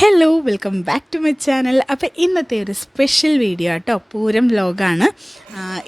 Hello welcome back to my channel അപ്പോൾ ഇന്നത്തെ ഒരു സ്പെഷ്യൽ വീഡിയോ കേട്ടോ പൂരം വ്ലോഗാണ്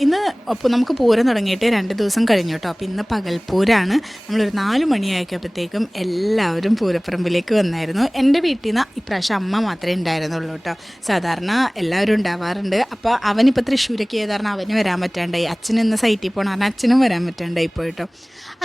ഇന്ന് അപ്പോൾ നമുക്ക് പൂരം തുടങ്ങിയിട്ട് രണ്ട് ദിവസം കഴിഞ്ഞു കേട്ടോ അപ്പോൾ ഇന്ന് പകൽപ്പൂരാണ് നമ്മളൊരു നാല് മണിയായപ്പോഴത്തേക്കും എല്ലാവരും പൂരപ്പറമ്പിലേക്ക് വന്നായിരുന്നു. എന്റെ വീട്ടിൽ നിന്ന് ഇപ്രാവശ്യം അമ്മ മാത്രമേ ഉണ്ടായിരുന്നുള്ളൂ കേട്ടോ സാധാരണ എല്ലാവരും ഉണ്ടാവാറുണ്ട്. അപ്പോൾ അവനിപ്പോൾ തൃശ്ശൂരൊക്കെ ചെയ്ത് കാരണം അവന് വരാൻ പറ്റാണ്ടായി. അച്ഛൻ ഇന്ന് സൈറ്റിൽ പോകണം കാരണം അച്ഛനും വരാൻ പറ്റാണ്ടായി പോയിട്ടോ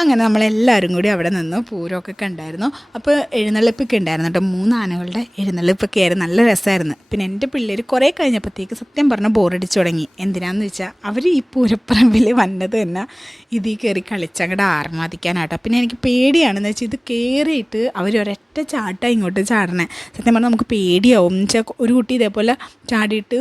അങ്ങനെ നമ്മളെല്ലാവരും കൂടി അവിടെ നിന്ന് പൂരമൊക്കെ കണ്ടായിരുന്നു. അപ്പോൾ എഴുന്നള്ളിപ്പൊക്കെ ഉണ്ടായിരുന്നു കേട്ടോ മൂന്ന് ആനകളുടെ എഴുന്നള്ളിപ്പൊക്കെ ആയിരുന്നു നല്ല രസമായിരുന്നു. പിന്നെ എന്റെ പിള്ളേർ കുറേ കഴിഞ്ഞപ്പോഴത്തേക്ക് സത്യം പറഞ്ഞാൽ ബോറടിച്ചു തുടങ്ങി. എന്തിനാന്ന് വെച്ചാൽ അവർ ഈ പൂരപ്പറമ്പിൽ വന്നത് തന്നെ ഇതിൽ കയറി കളിച്ചങ്ങടെ ആർമാദിക്കാനാട്ടോ. പിന്നെ എനിക്ക് പേടിയാണെന്ന് വെച്ചാൽ ഇത് കയറിയിട്ട് അവർ ഒരൊറ്റ ചാട്ടാണ് ഇങ്ങോട്ട് ചാടണേ. സത്യം പറഞ്ഞാൽ നമുക്ക് പേടിയാവും. എന്ന് വെച്ചാൽ ഒരു കുട്ടി ഇതേപോലെ ചാടിയിട്ട്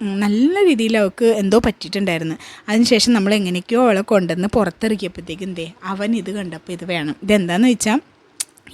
നല്ല രീതിയിൽ അവൾക്ക് എന്തോ പറ്റിയിട്ടുണ്ടായിരുന്നു. അതിനുശേഷം നമ്മൾ എങ്ങനെയൊക്കെയോ അവളെ കൊണ്ടുവന്ന് പുറത്തിറക്കിയപ്പോഴത്തേക്കും എന്തേ അവൻ ഇത് കണ്ടപ്പോൾ ഇത് വേണം. ഇതെന്താണെന്ന് വെച്ചാൽ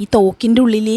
ഈ തോക്കിന്റെ ഉള്ളിൽ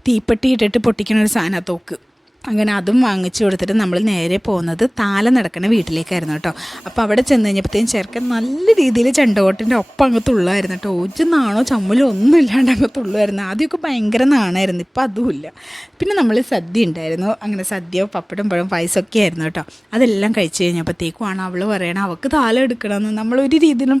തീപ്പെട്ടി ഇട്ടിട്ട് പൊട്ടിക്കുന്ന ഒരു സാധനം തോക്ക്. അങ്ങനെ അതും വാങ്ങിച്ചു കൊടുത്തിട്ട് നമ്മൾ നേരെ പോകുന്നത് താല നടക്കുന്ന വീട്ടിലേക്കായിരുന്നു കേട്ടോ. അപ്പോൾ അവിടെ ചെന്ന് കഴിഞ്ഞപ്പോഴത്തേക്കും ചെറുക്കൻ നല്ല രീതിയിൽ ചെണ്ടകോട്ടിന്റെ ഒപ്പം അങ്ങ് തുള്ളായിരുന്നു കേട്ടോ. ഒരു നാണോ ചമ്മലോ ഒന്നും ഇല്ലാണ്ട് അങ്ങ് തുള്ളുമായിരുന്നു. ആദ്യമൊക്കെ ഭയങ്കര നാണായിരുന്നു. ഇപ്പം അതുമില്ല പിന്നെ നമ്മൾ സദ്യ ഉണ്ടായിരുന്നു. അങ്ങനെ സദ്യ പപ്പടം പഴം പായസമൊക്കെ ആയിരുന്നു കേട്ടോ. അതെല്ലാം കഴിച്ച് കഴിഞ്ഞപ്പോഴത്തേക്കുമാണ് അവൾ പറയണം അവൾക്ക് താലം എടുക്കണമെന്ന്. നമ്മൾ ഒരു രീതിയിലും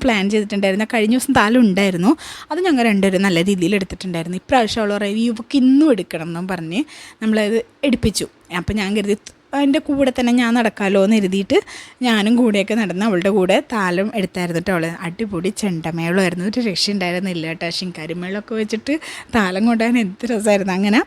പ്ലാൻ ചെയ്തിട്ടുണ്ടായിരുന്നു. കഴിഞ്ഞ ദിവസം താലം ഉണ്ടായിരുന്നു. അത് ഞങ്ങൾ രണ്ടുപേരും നല്ല രീതിയിൽ എടുത്തിട്ടുണ്ടായിരുന്നു. ഇപ്രാവശ്യം അവൾ പറയും ഇവക്ക് ഇന്നും എടുക്കണം എന്നും പറഞ്ഞ് നമ്മളത് എടുപ്പിച്ചു. അപ്പം ഞാൻ കരുതി എന്റെ കൂടെ തന്നെ ഞാൻ നടക്കാമല്ലോ എന്ന് എഴുതിയിട്ട് ഞാനും കൂടെയൊക്കെ നടന്ന് അവളുടെ കൂടെ താലം എടുത്തായിരുന്നു കേട്ടോ അവൾ അടിപൊളി ചെണ്ടമേളമായിരുന്നു ഒരു രക്ഷ ഉണ്ടായിരുന്നില്ല കേട്ടോ. ശിങ്കാരിമേളമൊക്കെ വെച്ചിട്ട് താലം കൊണ്ടുപോകാൻ എന്ത് രസമായിരുന്നു. അങ്ങനെ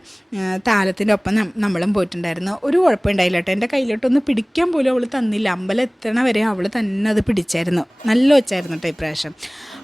താലത്തിന്റെ ഒപ്പം നമ്മളും പോയിട്ടുണ്ടായിരുന്നു. ഒരു കുഴപ്പമുണ്ടായില്ല കേട്ടോ. എന്റെ കയ്യിലോട്ടൊന്ന് പിടിക്കാൻ പോലും അവൾ തന്നില്ല. അമ്പലം എത്തണ വരെ അവൾ തന്നെ അത് പിടിച്ചായിരുന്നു. നല്ല വെച്ചായിരുന്നു കേട്ടോ ഇപ്രാവശ്യം.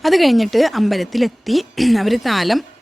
അത് കഴിഞ്ഞിട്ട് അമ്പലത്തിലെത്തി. അവർ താലം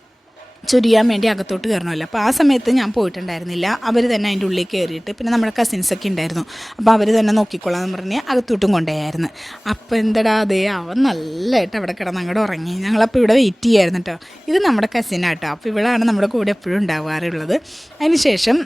ചൊരിയാൻ വേണ്ടി അകത്തോട്ട് കയറണമല്ലോ. അപ്പോൾ ആ സമയത്ത് ഞാൻ പോയിട്ടുണ്ടായിരുന്നില്ല. അവർ തന്നെ അതിന്റെ ഉള്ളിൽ കയറിയിട്ട് പിന്നെ നമ്മുടെ കസിൻസൊക്കെ ഉണ്ടായിരുന്നു. അപ്പോൾ അവർ തന്നെ നോക്കിക്കോളാം എന്ന് പറഞ്ഞ് അകത്തോട്ടും കൊണ്ടുപോയായിരുന്നു. അപ്പോൾ എന്തടാ അതേ അവൻ നല്ലതായിട്ട് അവിടെ കിടന്ന് അങ്ങോട്ട് ഉറങ്ങി. ഞങ്ങളപ്പോൾ ഇവിടെ വെയിറ്റ് ചെയ്യായിരുന്നു കേട്ടോ ഇത് നമ്മുടെ കസിനാട്ടോ അപ്പോൾ ഇവളാണ് നമ്മുടെ കൂടെ എപ്പോഴും ഉണ്ടാവാറുള്ളത്. അതിന് ശേഷം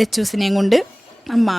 ദച്ചൂസിനെയും കൊണ്ട് അമ്മ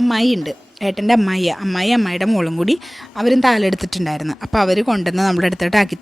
അമ്മായി ഉണ്ട്. ഏട്ടന്റെ അമ്മായി അമ്മായി അമ്മായിയുടെ മോളും കൂടി അവരും താലെടുത്തിട്ടുണ്ടായിരുന്നു. അപ്പോൾ അവർ കൊണ്ടുവന്ന് നമ്മുടെ അടുത്തോട്ട് ആക്കി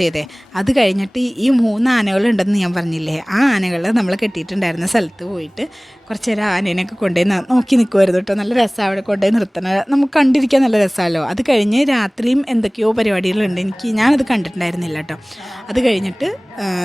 ചെയ്തേ. അത് കഴിഞ്ഞിട്ട് ഈ മൂന്ന് ആനകളുണ്ടെന്ന് ഞാൻ പറഞ്ഞില്ലേ ആ ആനകൾ നമ്മൾ കെട്ടിയിട്ടുണ്ടായിരുന്ന സ്ഥലത്ത് പോയിട്ട് കുറച്ച് നേരം ആനേനെയൊക്കെ കൊണ്ടുപോയി നോക്കി നിൽക്കുമായിരുന്നു കേട്ടോ നല്ല രസമാണ് അവിടെ കൊണ്ടുപോയി നിർത്തണ. നമുക്ക് കണ്ടിരിക്കാൻ നല്ല രസമല്ലോ അത് കഴിഞ്ഞ് രാത്രിയും എന്തൊക്കെയോ പരിപാടികളുണ്ട്. എനിക്ക് ഞാനത് കണ്ടിട്ടുണ്ടായിരുന്നില്ല കേട്ടോ അത് കഴിഞ്ഞിട്ട്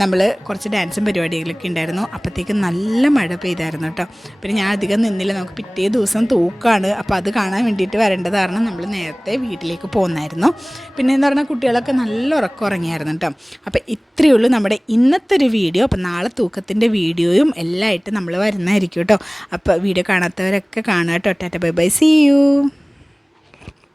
നമ്മൾ കുറച്ച് ഡാൻസും പരിപാടികളൊക്കെ ഉണ്ടായിരുന്നു. അപ്പോഴത്തേക്ക് നല്ല മഴ പെയ്തായിരുന്നു കേട്ടോ പിന്നെ ഞാൻ അധികം നിന്നില്ല. നമുക്ക് പിറ്റേ ദിവസം തൂക്കാണ്. അപ്പോൾ അത് കാണാൻ വേണ്ടിയിട്ട് വരേണ്ടത് കാരണം നമ്മൾ നേരത്തെ വീട്ടിലേക്ക് പോകുന്നായിരുന്നു. പിന്നെ എന്ന് പറഞ്ഞാൽ കുട്ടികളൊക്കെ നല്ല ഉറക്കം ഉറങ്ങിയായിരുന്നു കേട്ടോ. അപ്പോൾ ഇത്രയേ ഉള്ളൂ നമ്മുടെ ഇന്നത്തെ ഒരു വീഡിയോ. അപ്പോൾ നാളെ തൂക്കത്തിന്റെ വീഡിയോയും എല്ലാം ആയിട്ട് നമ്മൾ വരുന്നതായിരിക്കും കേട്ടോ. അപ്പോൾ വീഡിയോ കാണാത്തവരൊക്കെ കാണുക കേട്ടോ. Tata bye bye see you.